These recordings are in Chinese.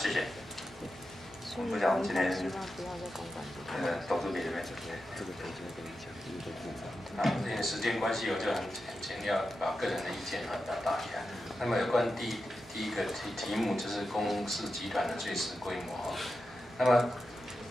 谢谢。我想今天那个董事长这边，这个可以现在跟你讲，因为都不啊，因为时间关系，我就很很简要把个人的意见啊表达一下。那么有关第第一个题题目就是公司集团的最实规模哈。那么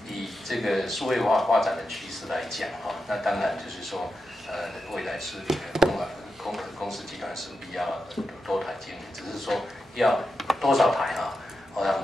以这个数位化发展的趋势来讲哈，那当然就是说呃未来是公啊公公司集团是必要多台经营，只是说要多少台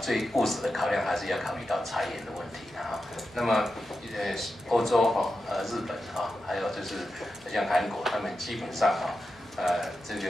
最务实的考量还是要考虑到裁员的问题啊。那么呃，欧洲哈、呃日本哈，还有就是像韩国，他们基本上哈，呃这个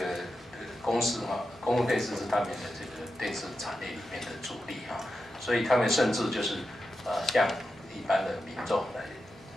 公司哈，公共电视是他们的这个电视产业里面的主力哈，所以他们甚至就是呃向一般的民众来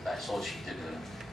来收取这个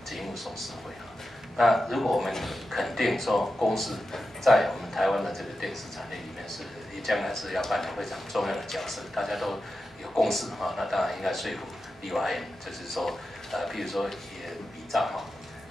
节目收视费哈。那如果我们肯定说公司在我们台湾的这个电视产业里面是。将来是要扮演非常重要的角色，大家都有共识哈。那当然应该说服立法院，就是说，呃，比如说也比账哈，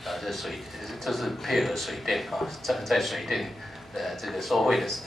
呃，这水，就是配合水电哈，在在水电呃这个收费的时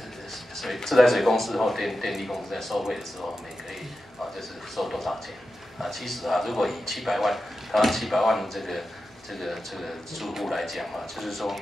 水自来水公司或电电力公司在收费的时候，我们也可以啊，就是收多少钱啊？其实啊，如果以七百万，他七百万这个这个这个住户来讲啊，就是说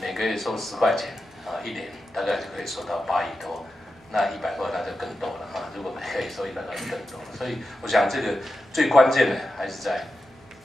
每个月收十块钱啊，一年大概就可以收到八亿多。那一百块那就更多了哈，如果可以收一百块就更多了，所以我想这个最关键的还是在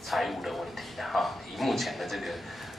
财务的问题的哈。以目前的这个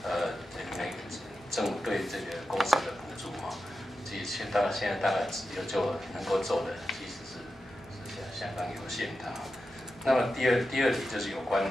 呃这个政府对这个公司的补助哈，这现大概现在大概只有就能够做的其实是是相相当有限的哈。那么第二第二题就是有关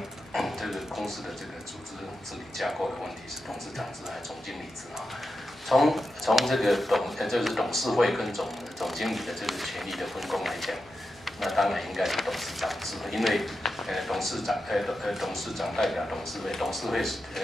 这个 公司的这个组织治理架构的问题，是董事长制还是总经理制啊？从从这个董呃，就是董事会跟总总经理的这个权力的分工来讲，那当然应该是董事长制，因为呃董事长呃董呃董事长代表董事会，董事会是呃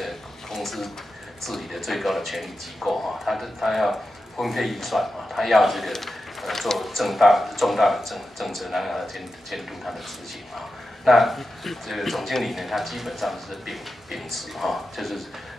公司治理的最高的权力机构哈，他的他要分配预算啊，他要这个呃做重大重大的政政策，然后监监督他的执行啊。那这个总经理呢，他基本上是秉秉持哈，就是。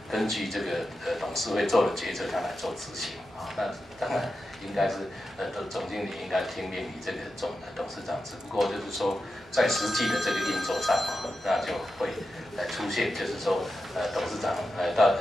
根据这个呃董事会做的决策，他来做执行啊。那当然应该是呃总总经理应该听命于这个总的董事长。只不过就是说，在实际的这个运作上啊，那就会呃出现，就是说呃董事长呃到，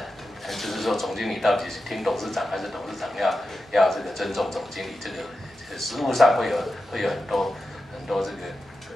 就是说总经理到底是听董事长，还是董事长要要这个尊重总经理？这个实务上会有会有很多很多这个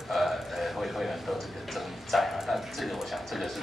呃呃会会有很多这个争议在啊。但这个我想这个是。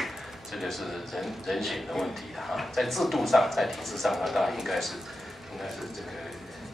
这个是人人选的问题哈，在制度上，在体制上，那当然应该是，应该是这个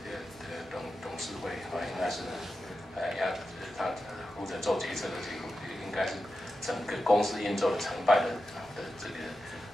呃呃董董事会啊，应该是呃要他负责做决策的这个，应该是整个公司运作的成败的的这个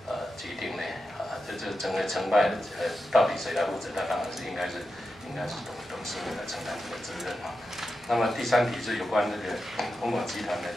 呃决定呢啊，这这整个成败呃到底谁来负责？那当然是应该是应该是董董事会来承担这个责任啊。那么第三题是有关这个公广集团的。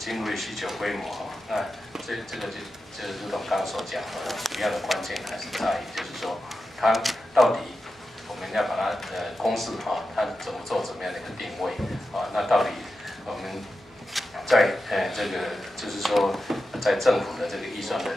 经费需求规模哈，那这这个就就是如同刚刚所讲的，主要的关键还是在于，就是说，它到底我们要把它呃公式哈，它怎么做怎么样的一个定位啊？那到底我们在呃这个就是说，在政府的这个预算的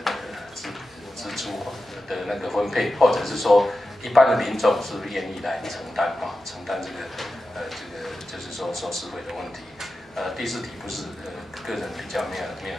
支支出的那个分配，或者是说一般的民众是不是愿意来承担啊？承担这个呃这个就是说收视费的问题。呃，第四题不是呃个人比较没有没有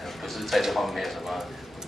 呃不是在这方面没有什么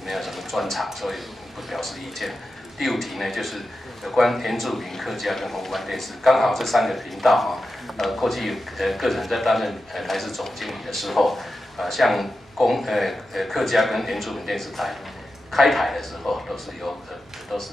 没有什么专长，所以不表示意见。第五题呢，就是有关原住民、客家跟宏观电视，刚好这三个频道哈，呃，过去呃个人在担任呃台视总经理的时候，呃，像公呃呃客家跟原住民电视台开台的时候，都是由呃都是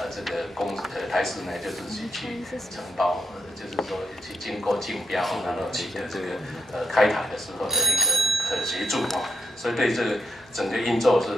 呃这个公呃台视呢就是去去承包。就是说，去经过竞标，然后取得这个呃开台的时候的一个呃协助哈，所以对这个整个运作是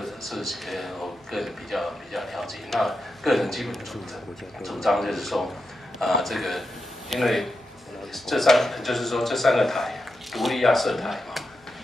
是呃我个人比较比较了解。那个人基本主张主张就是说，啊这个因为这三就是说这三个台独立要设台嘛，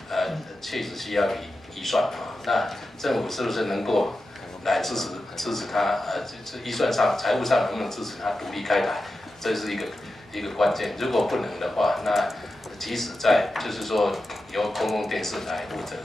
呃确实需要预预算啊。那政府是不是能够来支持支持他呃这这预算上财务上能不能支持他独立开台？这是一个。一个关键，如果不能的话，那即使在就是说由公共电视来负责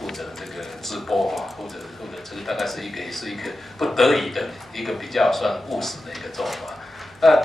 负责这个直播啊，或者或者这个大概是一个也是一个不得已的一个比较算务实的一个做法。那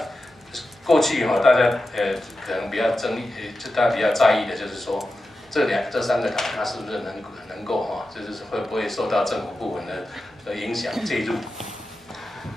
过去哈，大家呃可能比较争议，呃，就大家比较在意的就是说，这两这三个党它是不是能能够哈，就是会不会受到政府部门的的影响介入？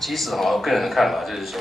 其实哈，我个人的看法就是说，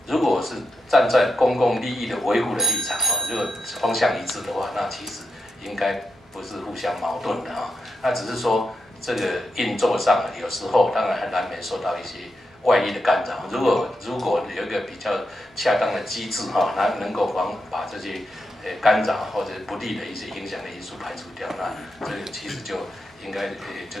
如果是站在公共利益的维护的立场哈，如果方向一致的话，那其实应该不是互相矛盾的哈。那只是说这个运作上，有时候当然还难免受到一些。外力的干扰，如果如果有一个比较恰当的机制哈，能能够防把这些呃干扰或者不利的一些影响的因素排除掉，那这个其实就应该呃就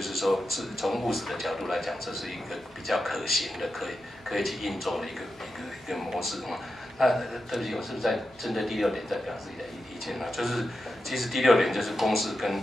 是说是从务实的角度来讲，这是一个比较可行的，可以可以去运作的一个一个一个模式嘛。那对不起，我是不是在针对第六点再表示一点意见呢？就是其实第六点就是公司跟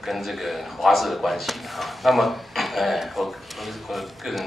跟这个华视的关系哈。那么呃我我我个人。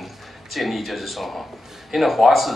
建议就是说哈，因为华视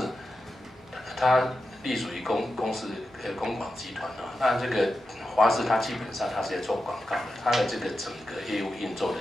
它隶属于公公司呃公广集团啊，那这个华视它基本上它是在做广告的，它的这个整个业务运作的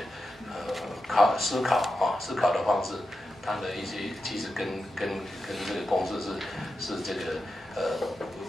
呃考思考啊思考的方式，它的一些其实跟跟跟这个公司是是这个呃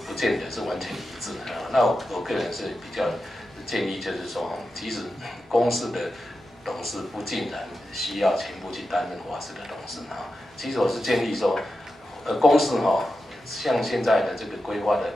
不见得是完全一致啊。那我个人是比较建议就是说哈，其实公司的。董事不竟然需要全部去担任华视的董事啊！其实我是建议说，呃，公司哈，像现在的这个规划的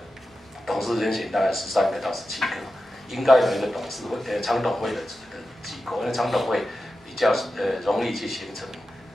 董事人选大概十三个到十七个，应该有一个董事会呃常董会的的机构，因为常董会比较呃容易去形成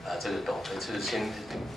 啊这个董，就是先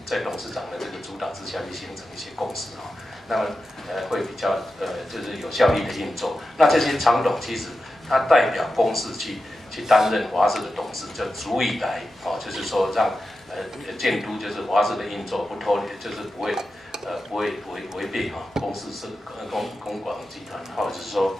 在董事长的这个主导之下去形成一些共识哈，那么呃会比较呃就是有效率的运作。那这些常董其实他代表公司去。去担任华视的董事，就足以来哦，就是说让呃监督，就是华视的运作不脱离，就是不会呃不会违违背哈公司是公公广集团，或者是说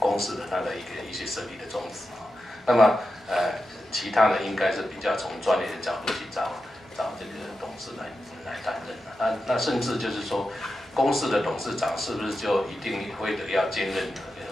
公司的它的一个一些设立的宗旨啊。那么呃其他的应该是比较从专业的角度去找找这个董事来来担任的那那甚至就是说公司的董事长是不是就一定会的要兼任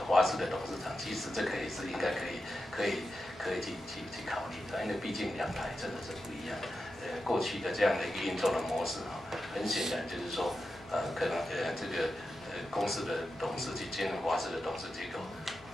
华视的董事长？其实这个也是应该可以。可以可以去去去考虑的，因为毕竟两台真的是不一样。呃，过去的这样的一个运作的模式哈，很显然就是说，呃，可能呃这个呃公司的董事去兼任华视的董事机构，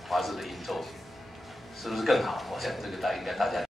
华视的运作是不是更好？我想这个大应该大家。